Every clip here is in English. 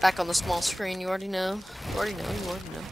Back on the small screen, you already know. You already know, you already know.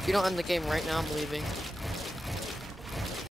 If you don't end the game right now, I'm leaving.